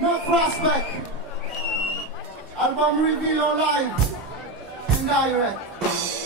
No prospect. Album reveal live and direct.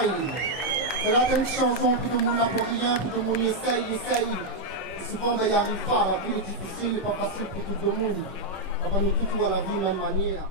C'est la même chanson, puis tout le monde n'a pour rien, puis tout le monde essaye, essaye. Souvent, ben, il n'y arrive pas, la vie est difficile, n'est pas facile pour tout le monde. On va nous tous à la vie de la même manière.